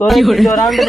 তোর দ্বিতীয় রাউন্ডে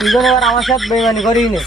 তুই যেন এবার আমার সাথে বেইমানি করিস নে।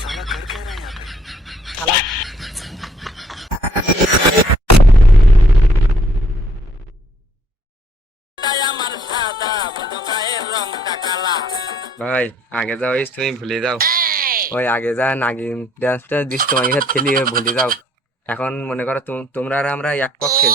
ভাই আগে যাও এই তুমি ভুলে যাও। ওই আগে যা নাগিন ডান্সটা দিস তোমাকে সাথে খেলি ভুলে যাও। এখন মনে করো তুম- তোমরা আর আমরা এক পক্ষে।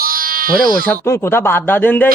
ওরে ওসব তুমি কোথা বাদ দা দেন ও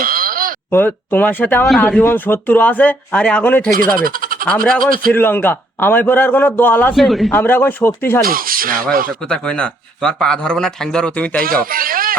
তোমার সাথে আমার আজীবন শত্রু আছে আর এখনই থেকে যাবে। আমরা এখন শ্রীলঙ্কা। আমার পর আর কোনো দল আছে আমরা এখন শক্তিশালী। না ভাই ওসব কথা কই না। তোমার পা ধরবো না ঠ্যাং ধরবো তুমি তাই গাও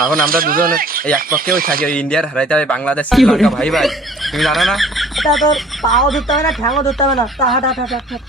এখন আমরা দুজন এই এক পক্ষে ওই থাকি ইন্ডিয়ার হারাইতে হবে বাংলাদেশ শ্রীলঙ্কা ভাই ভাই। তুমি জানো না? এটা তোর পাও ধরতে হবে না ঠ্যাংও ধরতে হবে না। তা হাট হাট হাট হাট।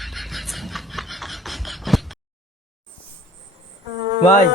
ভাই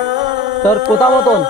তোর কোথা মতন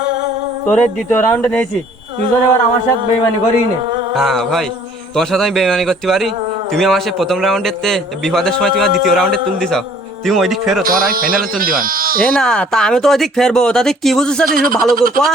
তোর এই দ্বিতীয় রাউন্ডে নিয়েছি তুইজন এবার আমার সাথে বেইমানি করিস নে। হ্যাঁ ভাই তোমার সাথে আমি বেমানি করতে পারি। তুমি আমার সে প্রথম রাউন্ডের তে বিপদের সময় তুমি দ্বিতীয় রাউন্ডে তুল দিছাও তুমি ওই দিক ফেরো তোমার আমি ফাইনালে তুল দিবান এ না তা আমি তো ওইদিক ফেরবো তাতে কি একটু ভালো করে কোয়া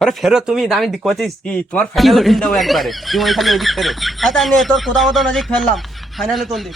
আরে ফেরো তুমি আমি কচিস কি তোমার ফাইনালে তুল দেবো একবারে। তুমি ওই খালি ওই দিক ফেরো আচ্ছা নে তোর কোথা মতন ওইদিক ফেললাম ফাইনালে তোর দিক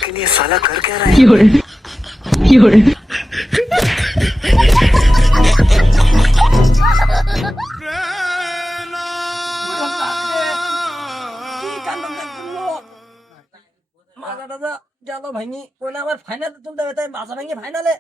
মাথা টাথা গেল ভাঙি ওই না আমার ফাইনালে তুলতে হবে তাই মাথা ভাঙি ফাইনালে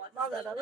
মাথা টাথা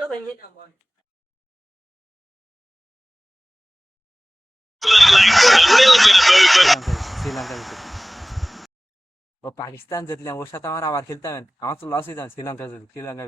ও পাকিস্তান জিতলাম ওর সাথে আমার আবার খেলতে হবে আমার তো লস হয়ে শ্রীলঙ্কা শ্রীলঙ্কা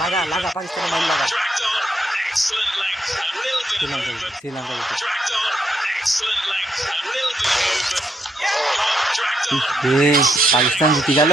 লাগা লাগা পাকিস্তানের লাগা পাকিস্তান জিতে গেল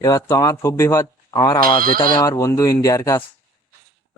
এবার তো আমার খুব বিপদ আমার আওয়াজ যেটাতে আমার বন্ধু ইন্ডিয়ার কাছ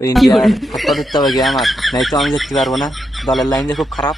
ইন্ডিয়ার হাতটা ধরতে হবে গিয়ে আমার নাই তো আমি দেখতে পারব না দলের লাইন যে খুব খারাপ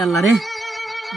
আল্লাহ রে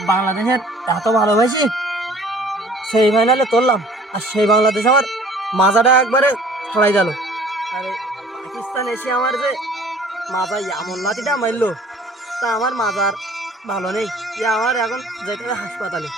বাংলাদেশের এত ভালোবাসি সেই ফাইনালে তুললাম আর সেই বাংলাদেশ আমার মাজাটা একবারে ছড়াই গেল আর, পাকিস্তান এসে আমার যে মাজা এমন লাঠিটা মারলো, তা আমার মাজার ভালো নেই। আমার এখন যেতে হাসপাতালে।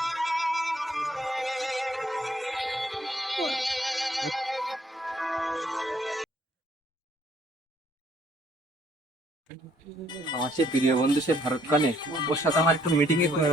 আমার সে প্রিয় বন্ধু সে ভারত খানে ওর সাথে আমার একটু মিটিং করে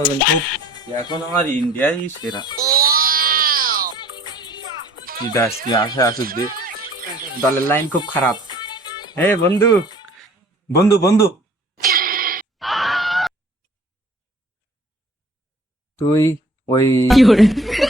এখন আমার ইন্ডিয়াই সেরা। দাস কি আসে আসুক দে দলের লাইন খুব খারাপ। হে বন্ধু। বন্ধু বন্ধু। তুই ওই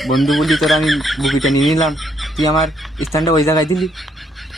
বন্ধু বলি তোর আমি বুকিটা নিয়ে নিলাম। তুই আমার স্ট্যান্ডে ওই জায়গায় দিলি।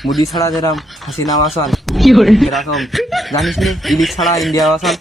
মুদি ছাড়া যেরকম হাসিনা আসাল। এরকম। জানিস নি? ইলিশ ছাড়া ইন্ডিয়া আসাল।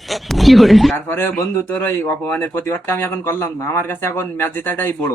তারপরে বন্ধু তোর ওই অপমানের প্রতিবাদটা আমি এখন করলাম না। আমার কাছে এখন ম্যাচ জেতাটাই বড়।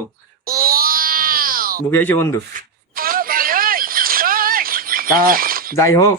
বুঝে বন্ধু। তা যাই হোক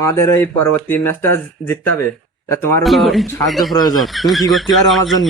আমাদের ওই পরবর্তী ম্যাচটা জিততে হবে। তা তোমার হলো সাহায্য প্রয়োজন। তুমি কি করতে পারো আমার জন্য?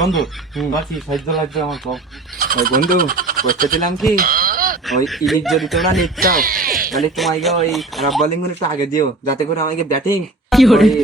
বন্ধু বাকি সাহায্য লাগবে আমার কম ওই বন্ধু করতেছিলাম কি? ওই ইলিশ যদি তোমরা নিতে চাও তাহলে তোমাকে ওই খারাপ বোলিং করে একটু আগে দিও যাতে করে আমাকে ব্যাটিং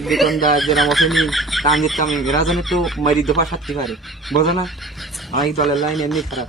বিটনদা যেরকম তানজিৎ তামিম এরা যেন একটু মারি দফা সারতে পারে। বোঝো না? আমাকে দলের লাইন এমনি খারাপ।